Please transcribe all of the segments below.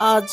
আজ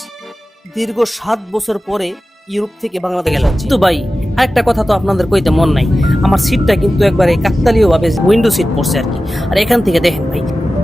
দীর্ঘ সাত বছর পরে ইউরোপ থেকে বাংলাদেশ গেলাম কিন্তু ভাই আরেকটা কথা তো আপনাদের কইতে মন নাই। আমার সিটটা কিন্তু একবারে কাকতালীয় ভাবে উইন্ডো সিট পড়ছে আর কি। আর এখান থেকে দেখেন ভাই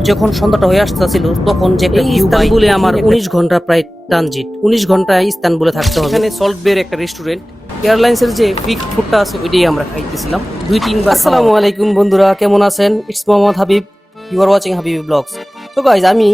যখন সন্ধ্যাটা হয়ে আসতেছিল তখন যে ইস্তানবুলে আমার উনিশ ঘণ্টা প্রায় ট্রানজিট উনিশ ঘণ্টা ইস্তানবুলে থাকতে হবে। এখানে সল্ট বের একটা রেস্টুরেন্ট এয়ারলাইন্সের যে ফ্রি ফুডটা আছে ওইটাই আমরা খাইতেছিলাম। দুই তিনবার আসসালামু আলাইকুম বন্ধুরা কেমন আছেন? It's Mohammad Habib. You are watching Habib blogs তো গাইজ আমি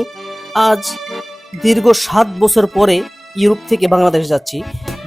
আজ দীর্ঘ সাত বছর পরে ইউরোপ থেকে বাংলাদেশ যাচ্ছি।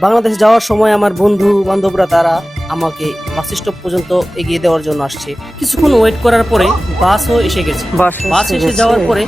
বাংলাদেশ যাওয়ার সময় আমার বন্ধু বান্ধবরা তারা আমাকে বাস স্টপ পর্যন্ত এগিয়ে দেওয়ার জন্য আসছে। কিছুক্ষণ ওয়েট করার পরে বাসও এসে গেছে। বাস এসে যাওয়ার পরে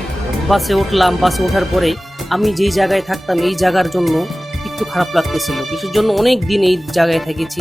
বাসে উঠলাম। বাসে ওঠার পরে আমি যেই জায়গায় থাকতাম এই জায়গার জন্য একটু খারাপ লাগতেছিল। কিছুর জন্য অনেক দিন এই জায়গায় থেকেছি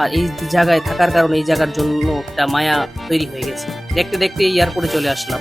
আর এই জায়গায় থাকার কারণে এই জায়গার জন্য একটা মায়া তৈরি হয়ে গেছে। দেখতে দেখতে এয়ারপোর্টে চলে আসলাম।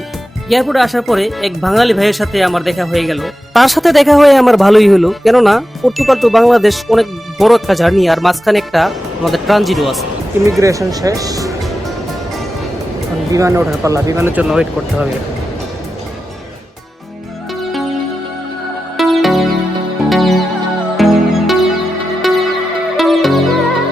এয়ারপোর্টে আসার পরে এক বাঙালি ভাইয়ের সাথে আমার দেখা হয়ে গেল। তার সাথে দেখা হয়ে আমার ভালোই হলো কেননা পর্তুগাল টু বাংলাদেশ অনেক বড় একটা জার্নি আর মাঝখানে একটা আমাদের ট্রানজিটও আছে। ইমিগ্রেশন শেষ বিমানে ওঠার পাল্লা বিমানের জন্য ওয়েট করতে হবে।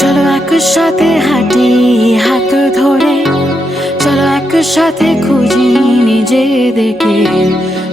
চলো একসাথে খুঁজি নিজেদেরকে।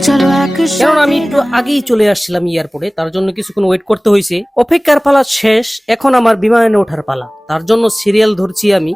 চলো একসাথে আমি একটু আগেই চলে আসছিলাম এয়ারপোর্টে তার জন্য কিছুক্ষণ ওয়েট করতে হয়েছে। অপেক্ষার পালা শেষ এখন আমার বিমানে ওঠার পালা। তার জন্য সিরিয়াল ধরছি আমি।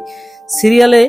সিরিয়ালে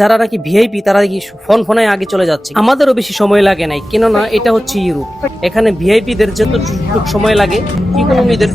যারা নাকি ভিআইপি তারা কি ফোন ফোনে আগে চলে যাচ্ছে। আমাদেরও বেশি সময় লাগে নাই কেননা এটা হচ্ছে ইউরোপ। এখানে ভিআইপি দের যতটুকু সময় লাগে ইকোনমিদের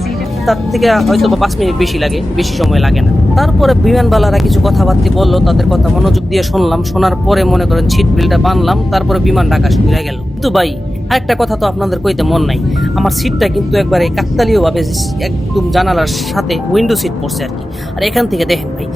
তার থেকে হয়তো বা পাঁচ মিনিট বেশি লাগে বেশি সময় লাগে না। তারপরে বিমানবালারা কিছু কথাবার্তা বলল, তাদের কথা মনোযোগ দিয়ে শুনলাম, শোনার পরে মনে করেন সিট বিলটা বানলাম, তারপরে বিমান ঢাকা শুরু হয়ে গেল। কিন্তু ভাই, আরেকটা কথা তো আপনাদের কইতে মন নাই, আমার সিটটা কিন্তু একবারে কাকতালীয় ভাবে একদম জানালার সাথে উইন্ডো সিট পড়ছে আর কি। আর এখান থেকে দেখেন ভাই,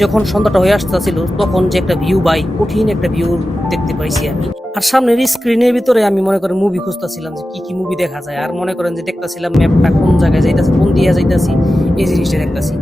যখন সন্ধ্যাটা হয়ে আসতেছিল, তখন যে একটা ভিউ বাই কঠিন একটা ভিউ দেখতে পাইছি আমি। আর সামনের স্ক্রিনের ভিতরে আমি মনে করেন মুভি খুঁজতেছিলাম যে কি কি মুভি দেখা যায়। আর মনে করেন যে দেখতেছিলাম ম্যাপটা কোন জায়গায় যাইতাছে, কোন দিয়া যাইতাছি, এই জিনিসটা দেখতাছি।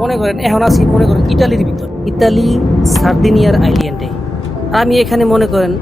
মনে করেন এখন আছি মনে করেন ইটালির ভিতর। ইতালি, সার্দিনিয়ার আইল্যান্ডে। আর আমি এখানে মনে করেন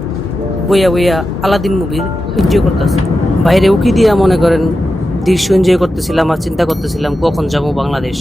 বইয়া বইয়া আলাদিন মুভির এনজয় করতেছি। বাইরে উকি দিয়া মনে করেন দৃশ্য এনজয় করতেছিলাম আর চিন্তা করতেছিলাম কখন যাব বাংলাদেশ।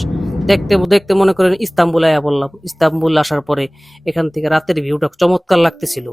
দেখতে দেখতে মনে করেন ইস্তাম্বুল আয়া বললাম। ইস্তাম্বুল আসার পরে এখান থেকে রাতের ভিউটা চমৎকার লাগতেছিল।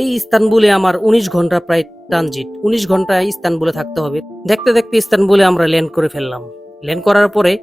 এই ইস্তানবুলে আমার উনিশ ঘণ্টা প্রায় ট্রানজিট। উনিশ ঘণ্টা ইস্তানবুলে থাকতে হবে। দেখতে দেখতে ইস্তানবুলে আমরা ল্যান্ড করে ফেললাম। ল্যান্ড করার পরে,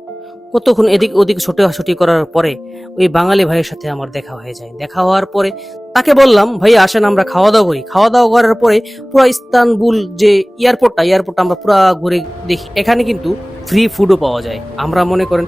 কতক্ষণ এদিক ওদিক ছোটাছুটি করার পরে, ওই বাঙালি ভাইয়ের সাথে আমার দেখা হয়ে যায়। দেখা হওয়ার পরে তাকে বললাম, ভাই, আসেন, আমরা খাওয়া দাওয়া করি। খাওয়া দাওয়া করার পরে পুরো ইস্তানবুল যে এয়ারপোর্টটা এয়ারপোর্টটা আমরা পুরো ঘুরে দেখি। এখানে কিন্তু ফ্রি ফুডও পাওয়া যায়। আমরা মনে করেন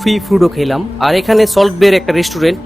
ফ্রি ফুডও খেলাম। আর এখানে সল্ট বের একটা রেস্টুরেন্ট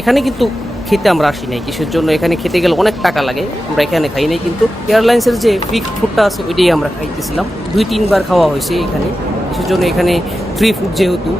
এখানে কিন্তু খেতে আমরা আসি নাই। কিসের জন্য? এখানে খেতে গেলে অনেক টাকা লাগে, আমরা এখানে খাই নাই। কিন্তু এয়ারলাইন্সের যে ফ্রি ফুডটা আছে, ওইটাই আমরা খাইতেছিলাম। দুই, তিনবার খাওয়া হয়েছে এখানে। কিসের জন্য? এখানে ফ্রি ফুড যেহেতু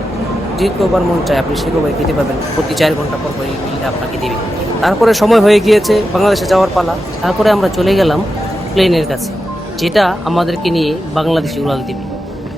যে কবার মন চায়, আপনি সে কবার খেতে পাবেন প্রতি চার ঘণ্টা পর পর এই বিলটা আপনাকে দেবে। তারপরে সময় হয়ে গিয়েছে বাংলাদেশে যাওয়ার পালা। তারপরে আমরা চলে গেলাম প্লেনের কাছে, যেটা আমাদেরকে নিয়ে বাংলাদেশে উড়াল দেবে।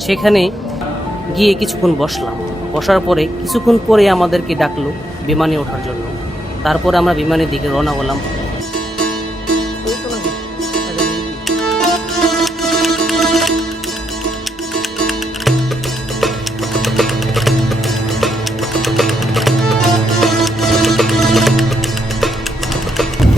সেখানে গিয়ে কিছুক্ষণ বসলাম। বসার পরে, কিছুক্ষণ পরে আমাদেরকে ডাকলো বিমানে ওঠার জন্য। তারপরে আমরা বিমানের দিকে রওনা হলাম।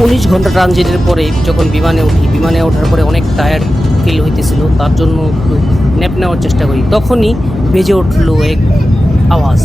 উনিশ ঘণ্টা ট্রানজিটের পরে যখন বিমানে উঠি, বিমানে ওঠার পরে অনেক টায়ার্ড ফিল হইতেছিল, তার জন্য একটু ন্যাপ নেওয়ার চেষ্টা করি। তখনই বেজে উঠল এক আওয়াজ।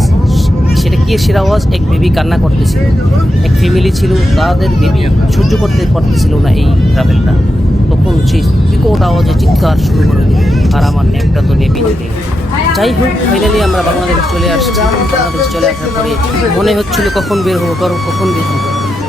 সেটা কি সের আওয়াজ এক বেবি কান্না করতেছিল। এক ফ্যামিলি ছিল, তাদের বেবি সহ্য করতে পারতেছিল না এই ট্রাভেলটা তখন সেই বিকট আওয়াজে চিৎকার শুরু করে দিল। আর আমার নেপটা তো নেপে দিলে যাই হোক ফাইনালি আমরা বাংলাদেশ চলে আসছি। বাংলাদেশ চলে আসার পরে মনে হচ্ছিল কখন বের হব কখন- কখন বের হব।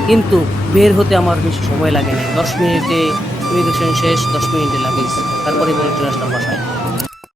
কিন্তু বের হতে আমার বেশি সময় লাগে না দশ মিনিটে ইমিগ্রেশন শেষ, দশ মিনিটে লাগে তারপরে বলে চলে আসলাম বাসায়।